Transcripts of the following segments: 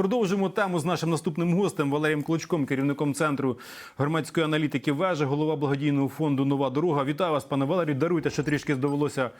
продовжимо тему з нашим наступним гостем Валерієм Клочком, керівником центру громадської аналітики вежа, голова благодійного фонду Нова дорога. Вітаю вас, пане Валерію. Даруйте, що трішки довелося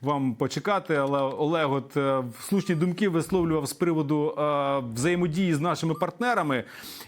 вам почекати. Але Олег, от е, слушні думки висловлював з приводу е, взаємодії з нашими партнерами.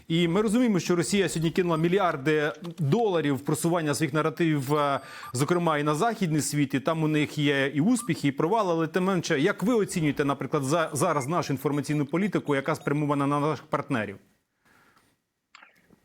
І ми розуміємо, що Росія сьогодні кинула мільярди доларів в просування своїх наративів, е, зокрема і на західний світ. І там у них є і успіхи, і провали. Але тим менше, як ви оцінюєте, наприклад, за зараз нашу інформаційну політику, яка спрямована на наших партнерів?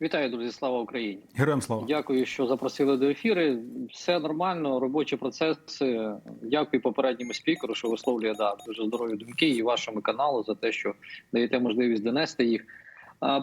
Вітаю, друзі! Слава Україні! Героям слава. Дякую, що запросили до ефіри. Все нормально, робочі процеси. Дякую попередньому спікеру, що висловлює да, дуже здорові думки і вашому каналу за те, що даєте можливість донести їх.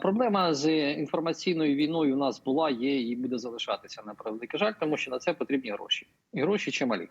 Проблема з інформаційною війною у нас була, є і буде залишатися на превеликий жаль, тому що на це потрібні гроші. І гроші чималі.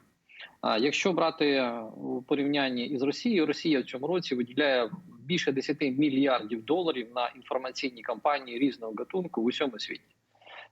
А якщо брати у порівнянні із Росією, Росія в цьому році виділяє більше 10 мільярдів доларів на інформаційні кампанії різного гатунку в усьому світі.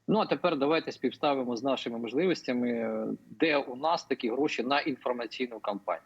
Ну а тепер давайте співставимо з нашими можливостями, де у нас такі гроші на інформаційну кампанію.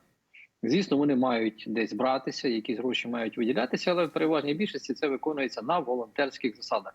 Звісно, вони мають десь братися, якісь гроші мають виділятися, але в переважній більшості це виконується на волонтерських засадах.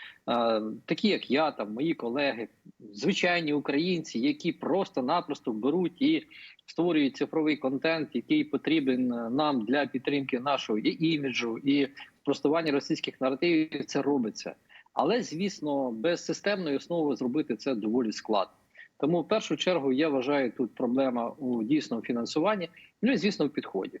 Е, Такі, як я, там мої колеги, звичайні українці, які просто-напросто беруть і створюють цифровий контент, який потрібен нам для підтримки нашого і іміджу, і спростування російських наративів, це робиться. Але звісно, без системної основи зробити це доволі складно. Тому в першу чергу я вважаю тут проблема у дійсному фінансуванні. Ну і звісно, в підході. В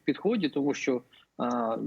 підході, тому що е,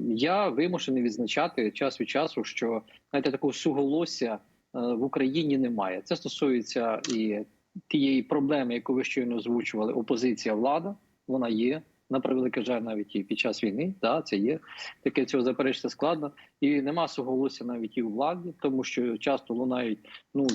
я вимушений відзначати час від часу, що знаєте, такого суголосся е, в Україні немає. Це стосується і тієї проблеми, яку ви щойно озвучували, опозиція влада. Вона є на превеликий жаль, навіть і під час війни. Да, це є таке цього заперечити складно, і нема суголосся навіть і у владі, тому що часто лунають ну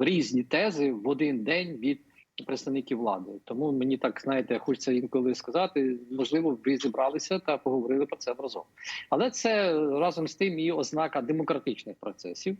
різні тези в один день від представників влади. Тому мені так знаєте, хочеться інколи сказати, можливо, ви зібралися та поговорили про це разом. Але це разом з тим і ознака демократичних процесів.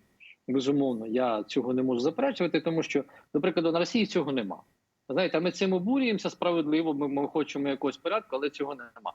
Безумовно, я цього не можу заперечувати, тому що, наприклад, на Росії цього нема. Знаєте, ми цим обурюємося справедливо. Ми, ми хочемо якогось порядку, але цього нема.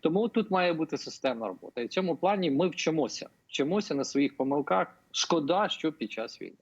Тому тут має бути системна робота. І в цьому плані ми вчимося, вчимося на своїх помилках. Шкода, що під час війни.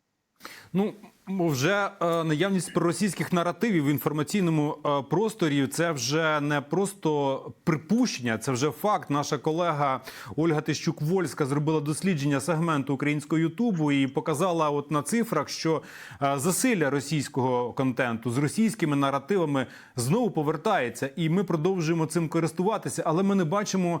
Ну вже е, наявність проросійських наративів в інформаційному е, просторі це вже не просто припущення, це вже факт. Наша колега Ольга Тищук Вольська зробила дослідження сегменту українського Ютубу і показала, от на цифрах, що е, засилля російського контенту з російськими наративами знову повертається, і ми продовжуємо цим користуватися, але ми не бачимо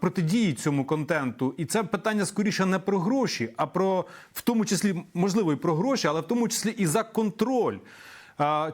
протидії цьому контенту. І це питання скоріше не про гроші, а про в тому числі можливо і про гроші, але в тому числі і за контроль.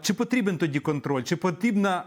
Чи потрібен тоді контроль? Чи потрібна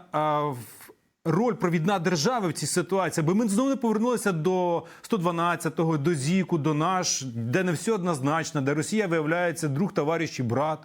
роль провідна держави в цій ситуації? Бо ми знову не повернулися до 112-го, до ЗІКу, до наш, де не все однозначно, де Росія виявляється друг, товариш і брат.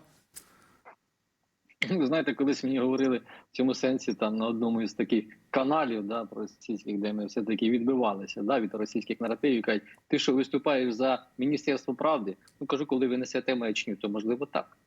Ви знаєте, колись мені говорили в цьому сенсі там на одному із таких каналів, да, про російських, де ми все таки відбивалися да, від російських наративів. Кажуть, ти що виступаєш за міністерство правди? Ну кажу, коли ви несете маячню, то можливо так.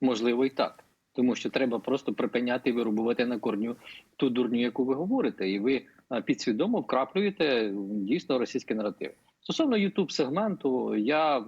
Можливо, і так. Тому що треба просто припиняти вирубувати на корню ту дурню, яку ви говорите, і ви підсвідомо вкраплюєте дійсно російські наративи. Стосовно youtube сегменту, я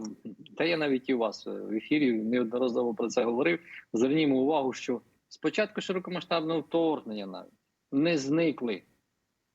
та я навіть і у вас в ефірі неодноразово про це говорив. Звернімо увагу, що спочатку широкомасштабного вторгнення навіть не зникли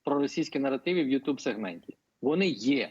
проросійські наративи в youtube сегменті. Вони є,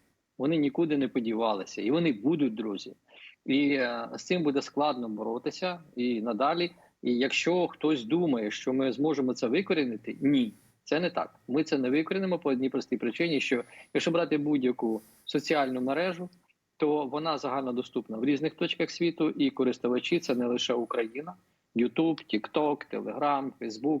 вони нікуди не подівалися, і вони будуть, друзі. І е, з цим буде складно боротися і надалі. І якщо хтось думає, що ми зможемо це викорінити, ні, це не так. Ми це не викорінимо по одній простій причині, що якщо брати будь-яку соціальну мережу, то вона загальнодоступна в різних точках світу, і користувачі це не лише Україна, YouTube, TikTok, Telegram, Facebook,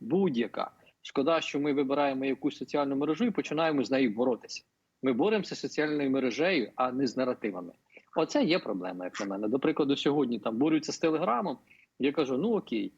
будь-яка. Шкода, що ми вибираємо якусь соціальну мережу і починаємо з нею боротися. Ми боремося з соціальною мережею, а не з наративами. Оце є проблема, як на мене. До прикладу, сьогодні там борються з телеграмом. Я кажу: ну окей,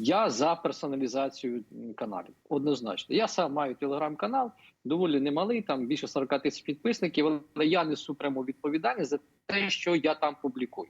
я за персоналізацію каналів. Однозначно. Я сам маю телеграм-канал, доволі немалий, там більше 40 тисяч підписників, але я несу пряму відповідальність за те, що я там публікую.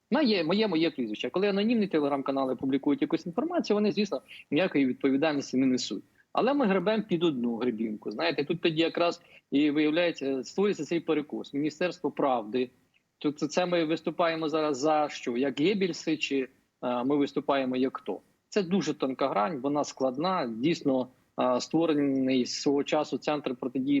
Моє, моє, моє прізвище. Коли анонімні телеграм-канали публікують якусь інформацію, вони, звісно, ніякої відповідальності не несуть. Але ми гребемо під одну гребінку. Знаєте, тут тоді якраз і виявляється, створюється цей перекос. Міністерство правди. Тут це- ми виступаємо зараз за що? Як Геббельси, чи е, ми виступаємо як хто? Це дуже тонка грань, вона складна. Дійсно, е, створений свого часу центр протидії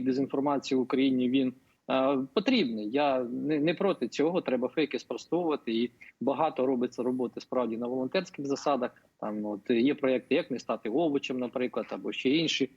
дезінформації в Україні. Він е, потрібний. Я не, проти цього. Треба фейки спростовувати. І багато робиться роботи справді на волонтерських засадах. Там от є проєкти, як не стати овочем, наприклад, або ще інші.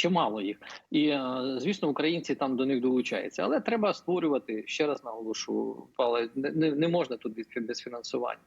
Чимало їх, і е, звісно, українці там до них долучаються, але треба створювати ще раз наголошу, але не, не, можна тут без фінансування.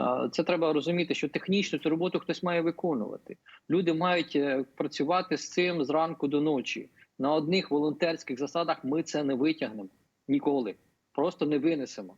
Е, Це треба розуміти, що технічно цю роботу хтось має виконувати. Люди мають е, працювати з цим зранку до ночі. На одних волонтерських засадах ми це не витягнемо ніколи, просто не винесемо.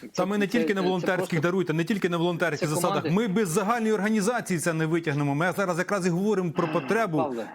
Це- Та ми не це- тільки це- на волонтерських просто- даруйте, не тільки на волонтерських Це засадах. команди. Ми без загальної організації це не витягнемо. Ми зараз якраз і говоримо про потребу. Павле,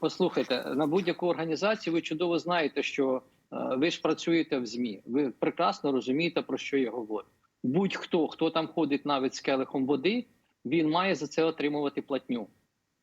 послухайте на будь-яку організацію. Ви чудово знаєте, що е, ви ж працюєте в змі. Ви прекрасно розумієте про що я говорю. Будь-хто, хто там ходить навіть з келихом води, він має за це отримувати платню.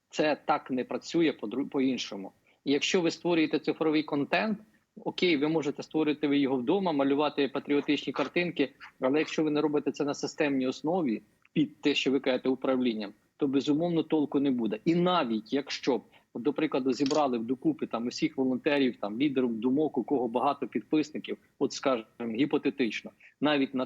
Це так не працює по по-іншому. І якщо ви створюєте цифровий контент, окей, ви можете створити ви його вдома, малювати патріотичні картинки. Але якщо ви не робите це на системній основі під те, що ви кажете управлінням, то безумовно толку не буде. І навіть якщо от, до прикладу, зібрали в докупи там усіх волонтерів, там лідерів думок, у кого багато підписників, от скажімо, гіпотетично, навіть на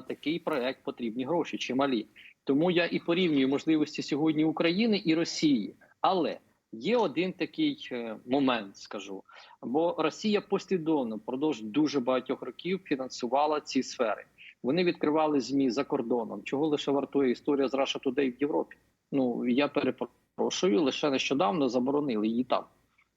такий проект потрібні гроші чималі. Тому я і порівнюю можливості сьогодні України і Росії. Але є один такий е, момент, скажу, бо Росія послідовно впродовж дуже багатьох років фінансувала ці сфери. Вони відкривали змі за кордоном. Чого лише вартує історія з Russia Today в Європі? Ну я перепрошую, лише нещодавно заборонили її там.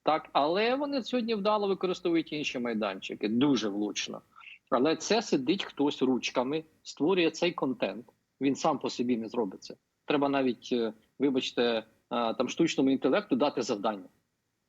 Так, але вони сьогодні вдало використовують інші майданчики, дуже влучно. Але це сидить хтось ручками, створює цей контент. Він сам по собі не зробиться. Треба навіть, е, вибачте, е, там штучному інтелекту дати завдання.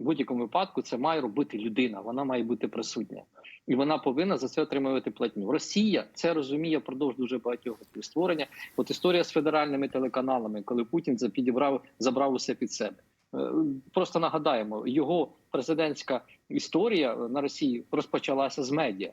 В будь-якому випадку це має робити людина, вона має бути присутня, і вона повинна за це отримувати платню. Росія це розуміє впродовж дуже багатьох років створення. От історія з федеральними телеканалами, коли Путін за- підібрав, забрав усе під себе. Е, Просто нагадаємо, його президентська історія на Росії розпочалася з медіа.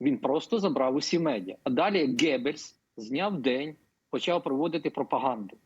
Він просто забрав усі медіа. А далі Геббельс зняв день, почав проводити пропаганду.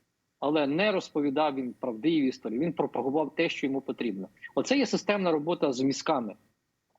Але не розповідав він правдиві історії. Він пропагував те, що йому потрібно. Оце є системна робота з мізками.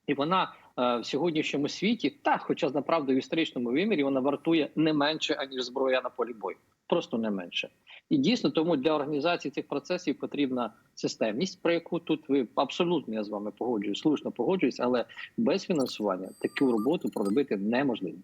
І вона е, в сьогоднішньому світі, так, хоча направду в історичному вимірі, вона вартує не менше, аніж зброя на полі бою. Просто не менше. І дійсно тому для організації цих процесів потрібна системність, про яку тут ви абсолютно я з вами погоджуюсь, слушно погоджуюсь, але без фінансування таку роботу проробити неможливо.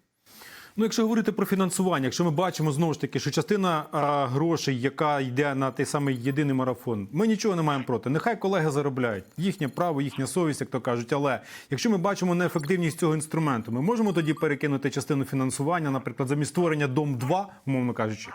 Ну, якщо говорити про фінансування, якщо ми бачимо знову ж таки, що частина а, грошей, яка йде на той самий єдиний марафон, ми нічого не маємо проти. Нехай колеги заробляють їхнє право, їхня совість, як то кажуть. Але якщо ми бачимо неефективність цього інструменту, ми можемо тоді перекинути частину фінансування, наприклад, замість створення дом 2 умовно кажучи.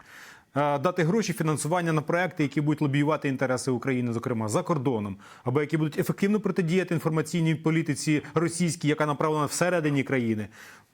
Дати гроші фінансування на проекти, які будуть лобіювати інтереси України, зокрема за кордоном, або які будуть ефективно протидіяти інформаційній політиці російській, яка направлена всередині країни.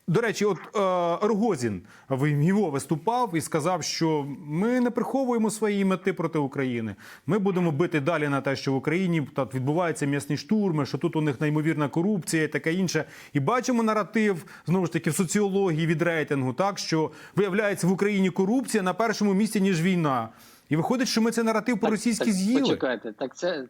До речі, от е, Рогозін в його виступав і сказав, що ми не приховуємо свої мети проти України. Ми будемо бити далі на те, що в Україні так відбуваються м'ясні штурми, що тут у них неймовірна корупція і таке інше. І бачимо наратив знову ж таки в соціології від рейтингу, так що виявляється в Україні корупція на першому місці ніж війна. І виходить, що ми цей наратив по російськи з'їли. Почекайте, так це,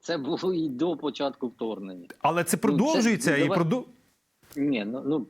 це було і до початку вторгнення. Але це продовжується і давай- продов... Ні, ну ну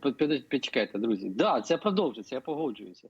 почекайте, друзі. Да, це продовжується, я погоджуюся.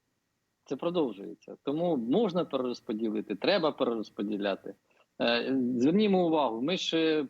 Це продовжується. Тому можна перерозподілити, треба перерозподіляти. Е, Звернімо увагу, ми ж е,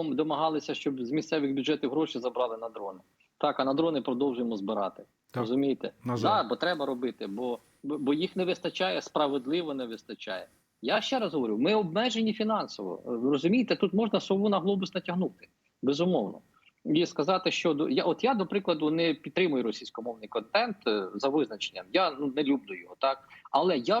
домагалися, щоб з місцевих бюджетів гроші забрали на дрони. Так, а на дрони продовжуємо збирати. Так, Розумієте? жаль. Да, бо треба робити, бо, бо їх не вистачає, справедливо не вистачає. Я ще раз говорю: ми обмежені фінансово. Розумієте, тут можна сову на глобус натягнути. Безумовно. І сказати, що я, от я, до прикладу, не підтримую російськомовний контент е, за визначенням. Я ну не люблю його, так але я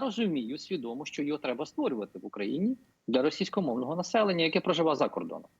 розумію свідомо, що його треба створювати в Україні для російськомовного населення, яке проживає за кордоном,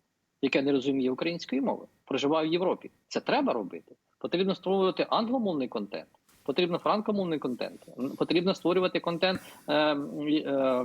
яке не розуміє української мови, проживає в Європі. Це треба робити. Потрібно створювати англомовний контент. Потрібно франкомовний контент, потрібно створювати контент е, е,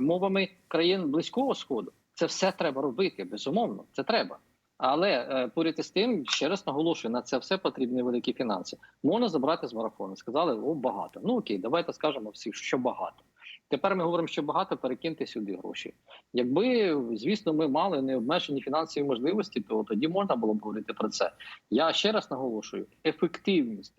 мовами країн близького сходу. Це все треба робити, безумовно, це треба. Але е, поряд із тим, ще раз наголошую, на це все потрібні великі фінанси. Можна забрати з марафону. Сказали, о, багато. Ну окей, давайте скажемо всі, що багато. Тепер ми говоримо, що багато перекиньте сюди гроші. Якби, звісно, ми мали необмежені фінансові можливості, то тоді можна було б говорити про це. Я ще раз наголошую: ефективність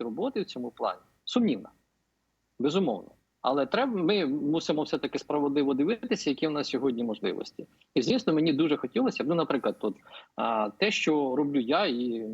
роботи в цьому плані сумнівна, безумовно. Але треба, ми мусимо все таки справедливо дивитися, які в нас сьогодні можливості. І звісно, мені дуже хотілося б, ну, наприклад, тут а, те, що роблю я і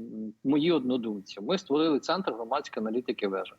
мої однодумці. Ми створили центр громадської аналітики вежа,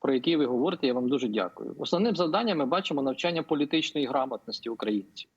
про який ви говорите. Я вам дуже дякую. Основним завданням ми бачимо навчання політичної грамотності українців,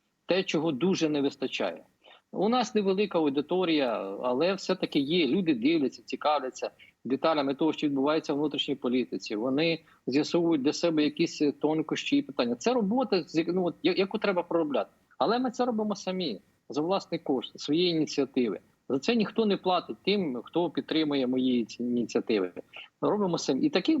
те, чого дуже не вистачає. У нас невелика аудиторія, але все-таки є. Люди дивляться, цікавляться деталями того, що відбувається в внутрішній політиці. Вони з'ясовують для себе якісь тонкощі і питання. Це робота, ну, от, яку треба проробляти. Але ми це робимо самі за власний кошт, своєї ініціативи. За це ніхто не платить тим, хто підтримує мої ці ініціативи. Робимо самі. І таких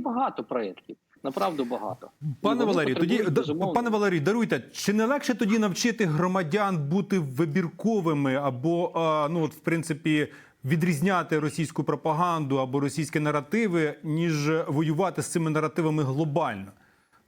багато проєктів. Направду багато. Пане вони Валерію, тоді безумовно. пане Валерію, даруйте, чи не легше тоді навчити громадян бути вибірковими або ну от в принципі відрізняти російську пропаганду або російські наративи, ніж воювати з цими наративами глобально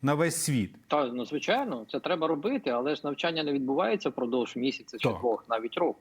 на весь світ? Та ну звичайно, це треба робити, але ж навчання не відбувається впродовж місяця чи двох, навіть року.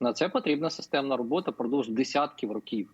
На це потрібна системна робота впродовж десятків років.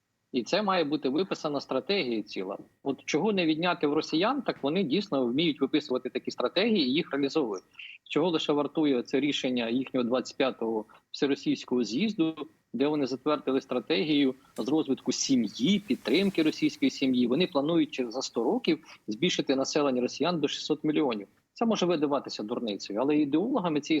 І це має бути виписана стратегія ціла. От чого не відняти в росіян, так вони дійсно вміють виписувати такі стратегії і їх реалізовують. Чого лише вартує це рішення їхнього 25-го всеросійського з'їзду, де вони затвердили стратегію з розвитку сім'ї, підтримки російської сім'ї. Вони планують за 100 років збільшити населення росіян до 600 мільйонів. Це може видаватися дурницею, але ідеологами цієї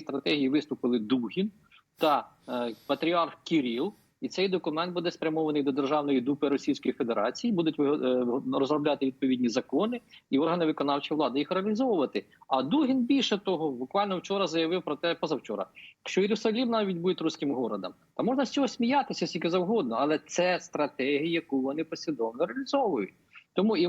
стратегії виступили Дугін та е, патріарх Кіріл. І цей документ буде спрямований до державної дупи Російської Федерації. Будуть е, розробляти відповідні закони і органи виконавчої влади їх реалізовувати. А Дугін більше того, буквально вчора заявив про те, позавчора, що Єрусалим навіть буде руським городом. Та можна з цього сміятися скільки завгодно, але це стратегія, яку вони послідовно реалізовують. Тому і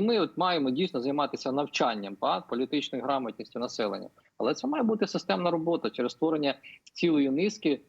ми от маємо дійсно займатися навчанням па, політичною грамотністю населення. Але це має бути системна робота через створення цілої низки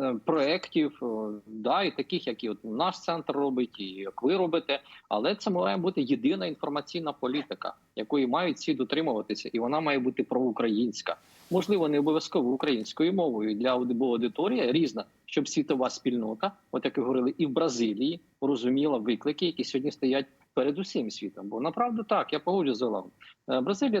проєктів, о, да, і таких, як і от наш центр робить, і як ви робите. Але це має бути єдина інформаційна політика, якої мають всі дотримуватися, і вона має бути проукраїнська. Можливо, не обов'язково українською мовою для ауди- аудиторія різна, щоб світова спільнота, от як ви говорили, і в Бразилії розуміла виклики, які сьогодні стоять перед усім світом. Бо направду так, я погоджуюсь з Олегом. Е, Бразилія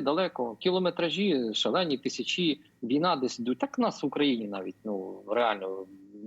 далеко, кілометражі, шалені тисячі, війна десь йдуть. Так нас в Україні навіть ну реально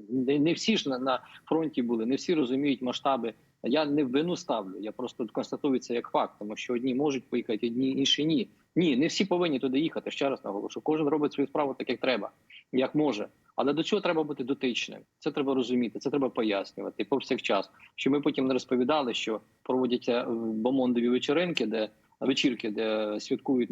не, не всі ж на, на фронті були, не всі розуміють масштаби. Я не в вину ставлю. Я просто констатую це як факт, тому що одні можуть поїхати, одні інші ні. Ні, не всі повинні туди їхати. Ще раз наголошу. Кожен робить свою справу так, як треба, як може. Але до цього треба бути дотичним. Це треба розуміти, це треба пояснювати повсякчас. Що ми потім не розповідали, що проводяться е, бомондові вечеринки, де вечірки, де святкують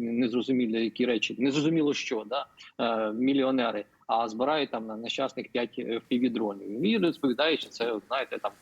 незрозумілі які речі, незрозуміло що, да е, мільйонери, а збирають там на нещасних 5 впівдронів. І розповідають, що це знаєте там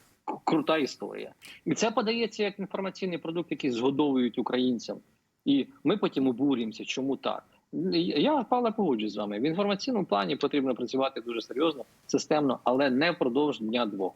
крута історія, і це подається як інформаційний продукт, який згодовують українцям. І ми потім обурюємося, чому так. Я Павле погоджуюсь з вами. В інформаційному плані потрібно працювати дуже серйозно, системно, але не впродовж дня двох.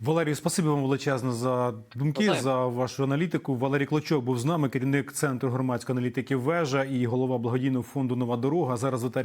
Валерію, спасибі вам величезно за думки, Бажаю. за вашу аналітику. Валерій Клочок був з нами, керівник центру громадської аналітики Вежа і голова благодійного фонду Нова дорога. Зараз в етері